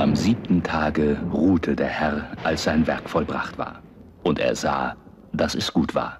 Am siebten Tage ruhte der Herr, als sein Werk vollbracht war. Und er sah, dass es gut war.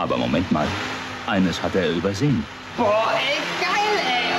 Aber Moment mal, eines hat er übersehen. Boah, ey, geil, ey!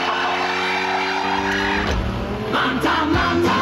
Manta, Manta!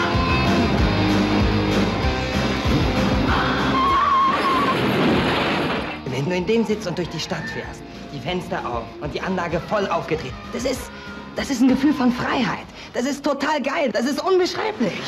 Wenn du in dem sitzt und durch die Stadt fährst, die Fenster auf und die Anlage voll aufgedreht, das ist, das ist ein Gefühl von Freiheit. Das ist total geil. Das ist unbeschreiblich.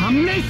Hammes?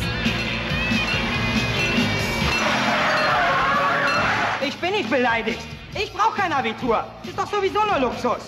Ich bin nicht beleidigt. Ich brauche kein Abitur. Ist doch sowieso nur Luxus.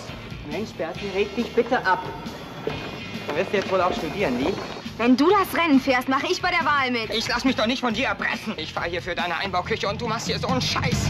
Mensch, Berti, reg dich bitte ab. Du wirst jetzt wohl auch studieren, Lee? Wenn du das Rennen fährst, mache ich bei der Wahl mit. Ich lass mich doch nicht von dir erpressen. Ich fahre hier für deine Einbauküche und du machst hier so einen Scheiß.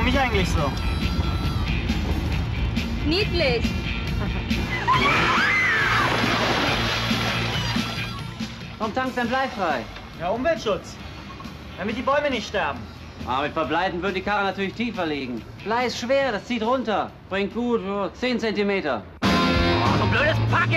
Du mich eigentlich so? Niedlich. Warum tankst dein Blei frei? Ja, Umweltschutz. Damit die Bäume nicht sterben. Aber mit Verbleiten wird die Karre natürlich tiefer liegen. Blei ist schwer, das zieht runter. Bringt gut oh, 10 Zentimeter. Oh, du blödes Pack,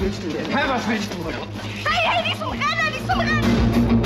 willst du denn? Hä, was willst du? Hey, hey, die zum Rennen, die zum Rennen.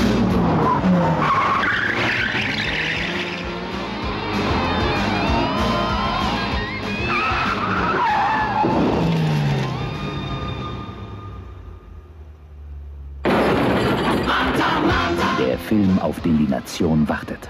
Der Film, auf den die Nation wartet.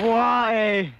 Boah, ey.